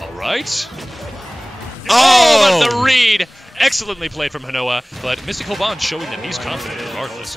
All right. Oh! Oh, but the read! Excellently played from Hanoa, but Mystical Bond showing that he's confident regardless.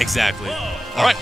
Exactly. All right,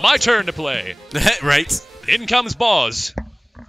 my turn to play. right. In comes Boz,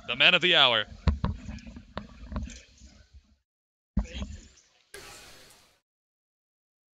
the man of the hour.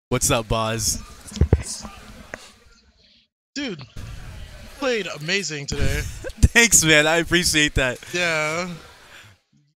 What's up, Boz? Dude, played amazing today. Thanks, man. I appreciate that. Yeah.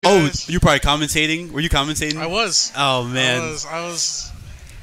Oh, Guys, you probably commentating? Were you commentating? I was. Oh man. I was. I was.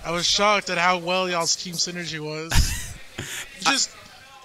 I was shocked at how well y'all's team synergy was. just,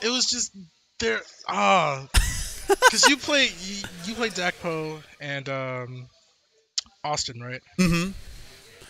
it was just there. Ah, because you play you, you play Dakpo and um, Austin, right? Mm-hmm.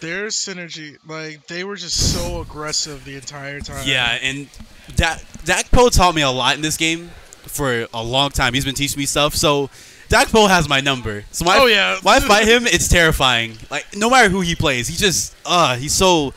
Their synergy, like they were just so aggressive the entire time. Yeah, and that Dak Dakpo taught me a lot in this game for a long time. He's been teaching me stuff. So Dakpo has my number. So when I, Oh, yeah. when I fight him, it's terrifying. Like no matter who he plays, he just uh he's so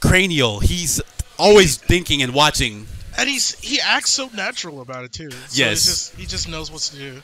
cranial. He's always thinking and watching. and he's he acts so natural about it too. So Yes. just he just knows what to do.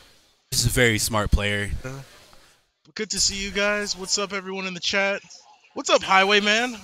He's a very smart player. Good to see you guys. What's up, everyone in the chat? What's up, Highwayman?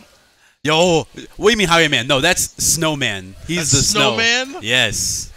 Yo, what do you mean Highwayman? No, that's Snowman. He's That's the snow. Snowman? Yes.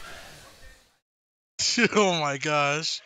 oh my gosh.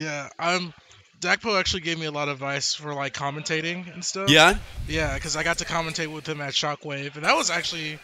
Yeah, I'm. Dakpo actually gave me a lot of advice for like commentating and stuff. Yeah. Yeah, because I got to commentate with him at Shockwave, and that was actually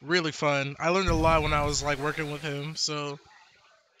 really fun. I learned a lot when I was like working with him. So.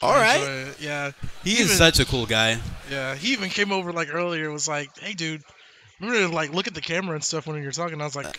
All right. Yeah. He Even- is such a cool guy. Yeah, he even came over like earlier. and Was like, "Hey, dude, remember to like look at the camera and stuff when you're talking." I was like,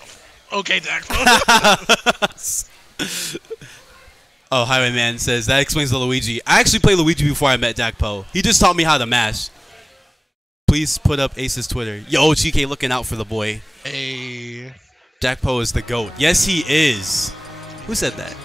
"Okay, Dakpo." Oh, Highwayman says that explains the Luigi. I actually played Luigi before I met Dakpo. He just taught me how to mash. Please put up Ace's Twitter. Yo, GK looking out for the boy. hey, Dakpo is the GOAT. Yes, he is. Who said that?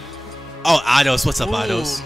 Oh, Ados. What's up, Ados?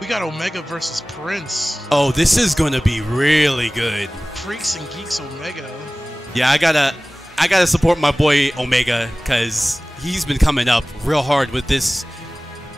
We got Omega versus Prince. Oh, this is going to be really good. Freaks and Geeks Omega. Yeah, I gotta, I gotta support my boy Omega because he's been coming up real hard with this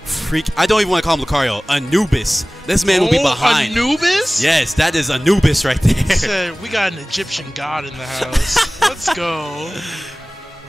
freak. I don't even want to call him Lucario. Anubis. This man will be Oh, behind. Anubis. yes, that is Anubis right there. Said we got an Egyptian god in the house. Let's go.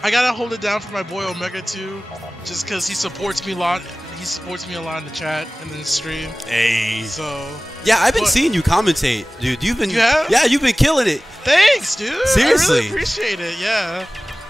I gotta hold it down for my boy Omega too, just because he supports me a lot. He supports me a lot in the chat and in the stream. Hey. So Yeah, I've been What? seeing you commentate, dude. You've been You have? Yeah, you've been killing it. Thanks, dude. I Seriously. really appreciate it. Yeah.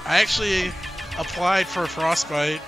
I actually applied for Frostbite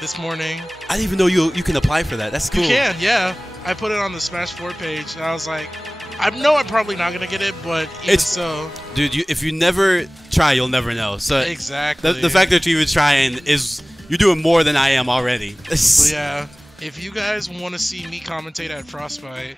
this morning. I didn't even know you you can apply for that. That's cool. You can, yeah. I put it on the Smash 4 page, and I was like, I know I'm probably not gonna get it, but It's- so, Dude, you, if you never try, you'll never know. So exactly. the, the fact that you're even trying is you're doing more than I am already. Yeah. If you guys want to see me commentate at Frostbite,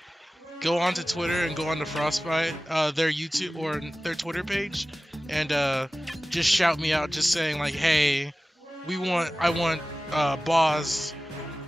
go onto Twitter and go onto Frostbite, uh, their YouTube or their Twitter page, and uh, just shout me out, just saying like, "Hey, we want, I want uh, Boz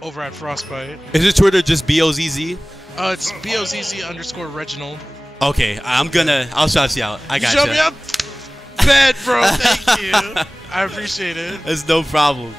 over at Frostbite." Is it Twitter just B O Z Z? Uh, it's bozz underscore Reginald. Okay, I'm gonna. I'll shout you out. I got You got shout me out. Bad, bro. Thank you. I appreciate it. That's no problem.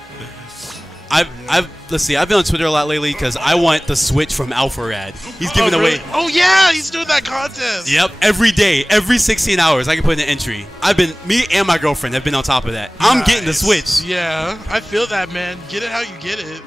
I've, I've, let's see. I've been on Twitter a lot lately because I want the Switch from Alpharad. He's giving oh, away. Oh yeah, he's doing that contest. Yep, every day, every 16 hours, I can put in an entry. I've been, me and my girlfriend have been on top of that. I'm getting the Switch. Yeah, I feel that, man. Get it how you get it.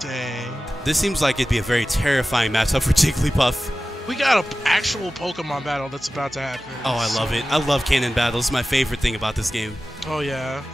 Dang. This seems like it'd be a very terrifying matchup for Jigglypuff. We got an actual Pokemon battle that's about to happen. Oh, I love it. I love canon battles. It's my favorite thing about this game. Oh yeah.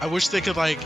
I wish they could like,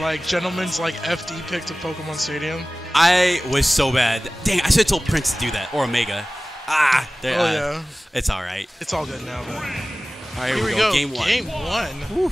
like gentlemen's like FD pick to Pokemon Stadium. I was so bad. Dang, I should have told Prince to do that or Omega. Ah, there, Oh uh, yeah, it's all right. it's all good now. Though. All right, Here we go. Game one. Game one.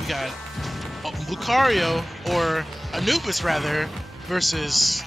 We got Lucario or Anubis rather versus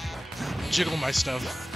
Jiggle My Stuff.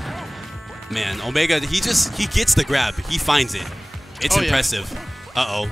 Man, Omega, he just he gets the grab. He finds it. It's Oh, yeah. impressive. Uh oh.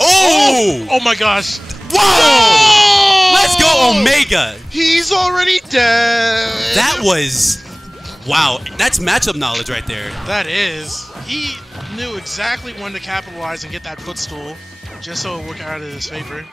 Oh! Oh my gosh! Whoa! Let's go, Omega. He's already dead. That was wow. That's matchup knowledge right there. That is. He knew exactly when to capitalize and get that footstool. Just so it work out in his favor.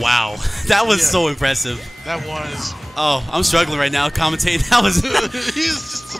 Wow, that was Yeah. so impressive. That was. Oh, I'm struggling right now commentating. That was He's just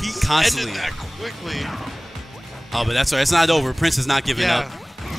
he ended that quickly. Oh, but that's all right. It's not over. Prince is not giving Yeah. up.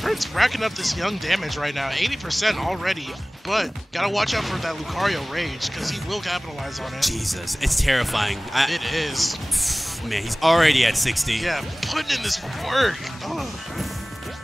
Prince racking up this young damage right now, 80% already. But gotta watch out for that Lucario rage, because he will capitalize on it. Jesus, it's terrifying. I, It is. man, he's already at 60. Yeah, putting in this work. Oh.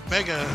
Mega,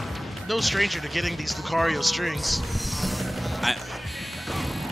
no stranger to getting these Lucario strings. I,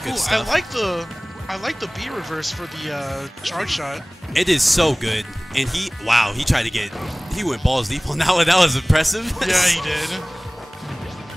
good Ooh, stuff. I like the I like the B reverse for the uh, charge shot. It is so good. And he, wow, he tried to get, he went balls deep on that one. That was impressive. Yeah, he did.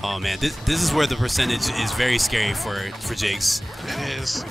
oh man, this, this is where the percentage is very scary for for Jigs. It is.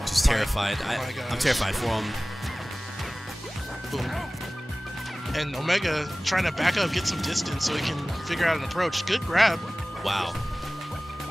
Just terrified. my I, I'm terrified for him. Boom. And Omega trying to back up, get some distance so he can figure out an approach. Good grab. Wow.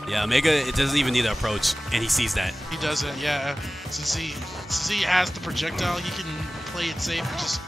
Yeah, Omega, it doesn't even need an approach, and he sees that. He doesn't, yeah. Since he since he has the projectile, he can play it safe and just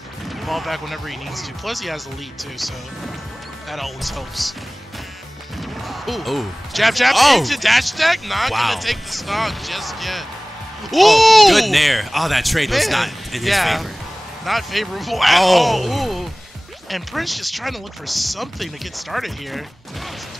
fall back whenever he needs to. Plus, he has the lead too, so that always helps. Ooh, Oh, jab jab Oh! into dash attack. Not Wow. gonna take the stock just yet. Oh, Ooh, oh good nair. Oh, that trade was not in his yeah. favor. Not favorable at Oh. all. Ooh. And Prince just trying to look for something to get started here.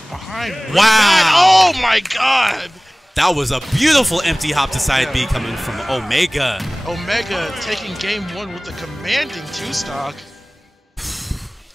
Behind. Wow. Oh my god. That was a beautiful empty hop to side B coming from Omega. Omega taking game one with a commanding two stock.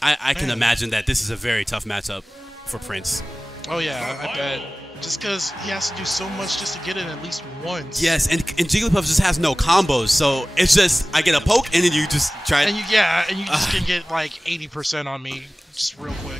I, I can imagine that this is a very tough matchup for Prince. Oh yeah, I bet. Just because he has to do so much just to get it at least once. Yes, and, and Jigglypuff just has no combos, so it's just I get a poke and then you just try. And you yeah, and you just can get like 80% on me just real quick.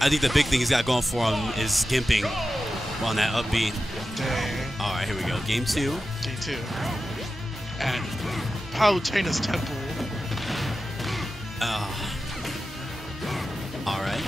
I think the big thing he's got going for him is gimping on that up B. Dang. All right, here we go. Game two. Game two. At Palutena's Temple. Uh, all right,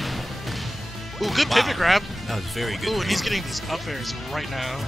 Ooh, good Wow. pivot grab. That was very good. Ooh, and he's getting these up airs right now.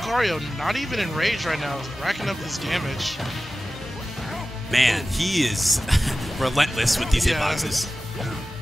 Lucario not even in rage right now, racking up this damage. Man, he is relentless with these Yeah. hitboxes.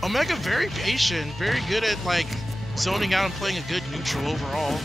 Omega very patient, very good at like zoning out and playing a good neutral overall.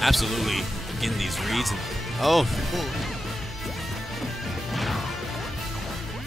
Absolutely, getting these reads. And, oh, Ooh,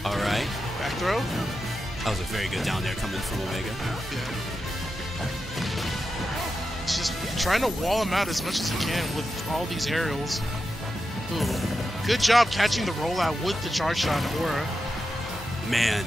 all right. back throw. That was a very good down air coming from Omega. Yeah. Just trying to wall him out as much as he can with all these aerials. Ooh. Good job catching the rollout with the charge shot aura. Man,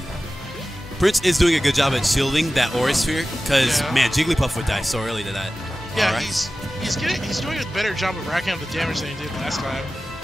Prince is doing a good job at shielding that aura sphere because Yeah. man, Jigglypuff would die so early to that. Yeah, right. he's he's getting he's doing a better job of racking up the damage than he did last time.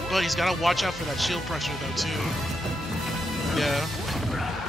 But he's gotta watch out for that shield pressure though too. Yeah.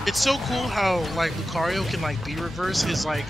It's so cool how like Lucario can like B reverse his like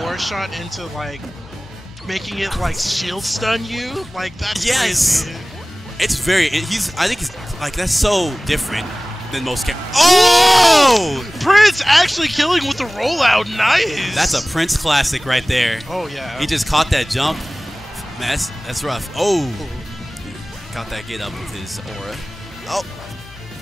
aura shot into like making it like shield stun you. Like that's Yes. crazy. It's very. it- He's. I think he's like that's so different than most characters. Oh, Prince actually killing with the rollout. Nice. that's a Prince classic right there. Oh yeah. He just caught that jump. Man, that's that's rough. Oh, got that get up with his aura. Oh,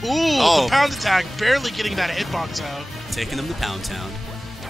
Ooh, Oh. the pound attack, barely getting that hitbox out. taking him to Pound Town.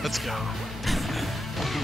Let's go.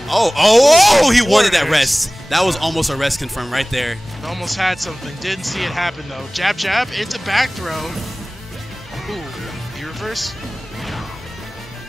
Oh, oh, oh! He wanted that rest. That was almost a rest confirm right there. Almost had something. Didn't see it happen though. Jab jab into back throw. Ooh, the reverse.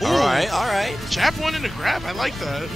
Ooh, All right, all right. Jab one into grab. I like that.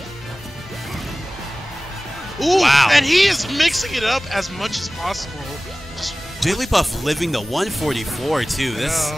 Ooh, Wow. and he is mixing it up as much as possible. Jigglypuff living the 144 too. This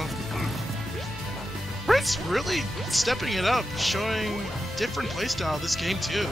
Prince really stepping it up, showing different playstyle this game too.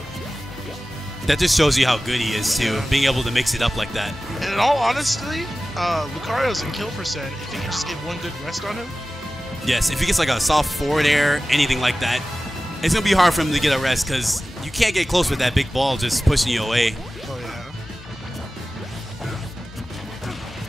that just shows you how good he is too, Yeah. being able to mix it up like that. And in all honesty, uh, Lucario's in kill percent. If he can just get one good rest on him, Yes, if he gets like a soft forward air, anything like that, it's gonna be hard for him to get a rest because you can't get close with that big ball just pushing you away.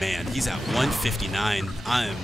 Man, he's at 159. I'm.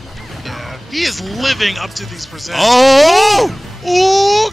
Yeah, he is living up to these percents. Oh! Ooh!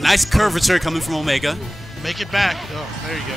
Nice curvature coming from Omega. Make it back. Oh, there you go.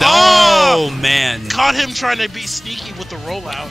Oh, oh man! Caught him trying to be sneaky with the rollout.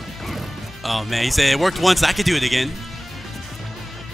Oh man, he said it worked once. I could do it again.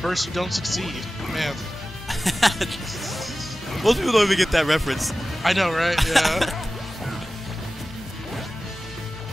First, you don't succeed. Man, Most people don't even get that reference. I know, right? Yeah.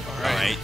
All All right.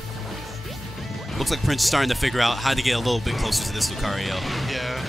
Right. Looks like Prince is starting to figure out how to get a little bit closer to this Lucario. Yeah.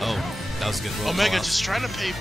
Oh, that was a good roll. Omega call just trying to pay, uh,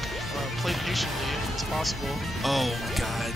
play patiently if it's possible. Oh God.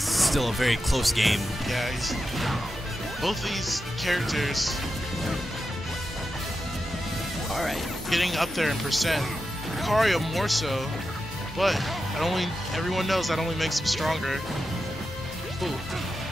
Still a very close game. Yeah, he's both these characters All right. getting up there in percent. Lucario more so, but that only everyone knows that only makes him stronger. Ooh,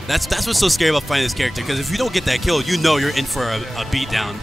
That's that's what's so scary about fighting this character because if you don't get that kill, you know you're in for a, a beatdown.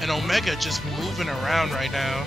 and Omega just moving around right now.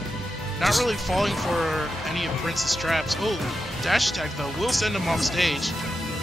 Not Just- really falling for any of Prince's traps. Oh, dash attack though will send him off stage,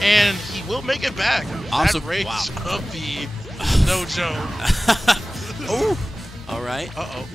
and he will make it back. Also- that rage wow. could be no joke. oh. All right. Uh oh.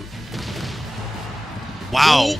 Wow. Ooh.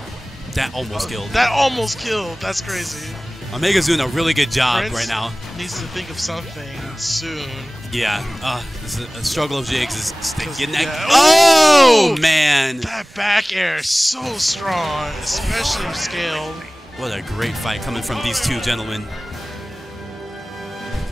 That almost killed. That almost killed. That's crazy. Omega's doing a really good job Prince right now. Needs to think of something soon. Yeah. Uh, this is a, a struggle of jigs is st- getting that. Yeah. Oh Ooh! man! That back air is so strong, especially scaled. What a great fight coming from these two gentlemen.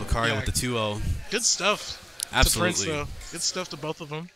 Lucario Yeah. with the 2-0. Good stuff. To Absolutely. Prince, though. Good stuff to both of them.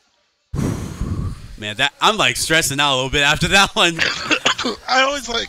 Man, that I'm like stressing out a little bit after that one. I always like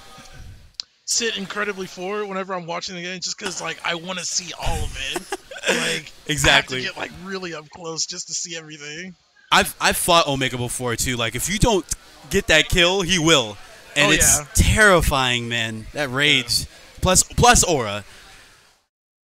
sit incredibly forward whenever I'm watching the game, just because like I want to see all of it. like Exactly. I have to get like really up close just to see everything. I've I've fought Omega before too. Like if you don't get that kill, he will, and Oh, it's yeah. terrifying, man. That rage, plus plus aura.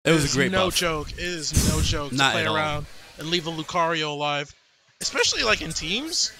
It was It's a great no buff. joke. It is no joke Not to play around and leave a Lucario alive, especially like in teams.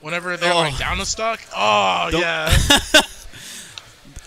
Whenever they're Oh. like down a stock. Oh Don't- yeah.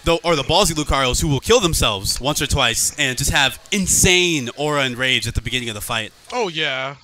Though, or the ballsy Lucarios who will kill themselves once or twice and just have insane aura and rage at the beginning of the fight. oh yeah.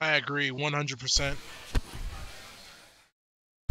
I agree, 100%.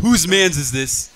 Whose man's is this?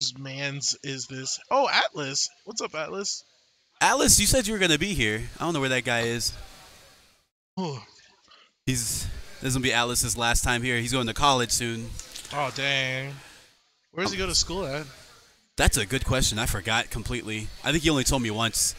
Whose man's is this? Oh, Atlas. What's up, Atlas? Atlas, you said you were gonna be here. I don't know where that guy is. He's this is gonna be Atlas's last time here. He's going to college soon. oh dang. Where does he go to school at? That's a good question. I forgot completely. I think he only told me once.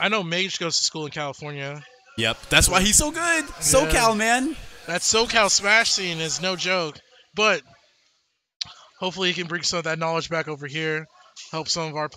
I know Mage goes to school in California. Yep, that's why he's so good. SoCal, man. That SoCal Smash scene is no joke. But hopefully he can bring some of that knowledge back over here. Help some of our players.